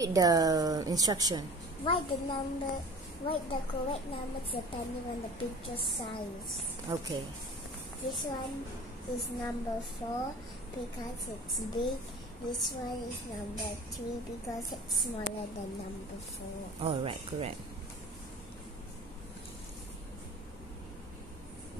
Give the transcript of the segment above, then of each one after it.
Read the instruction. Write the number, write the correct number depending on the picture size. Okay. This one is number 4 because it's big. This one is number 3 because it's smaller than number 4. All right, correct.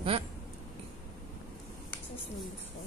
Huh? This is number 4.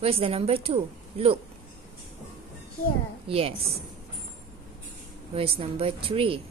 Where's the number two? Look. Here, Yes. Verse number three?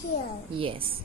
here. Yes.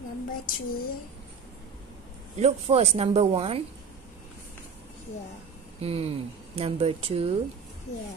Number 3, Look first. Number one. here, Hmm. Number two. here,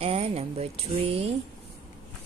And number three.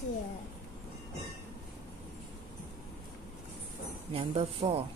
here. Number four.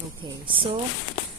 Okay, so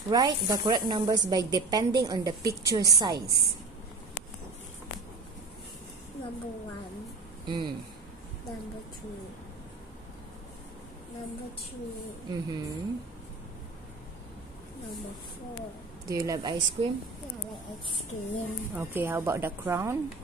write the correct numbers by depending on the picture size. Number 1, Mm. number 2, number 3, Mm-hmm. number 4. Do you love ice cream? Yeah, I like ice cream. Okay, how about the crown?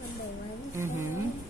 Number 1, Mhm. crown.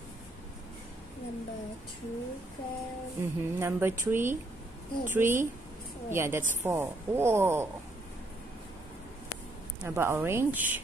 Number 2, crown. Mm-hmm. Number three. No, Three. four. Yeah, that's four. Whoa. About orange?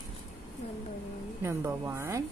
Number 1, Number one.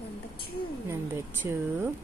number 2, Number two.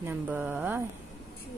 Number 3.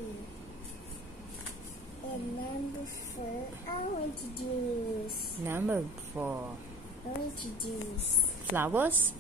And number 4, orange juice. number four. Orange juice. Flowers.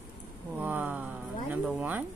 Wow. one. Number one.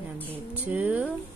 Number, 2.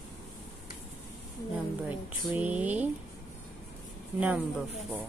Number three. Number four.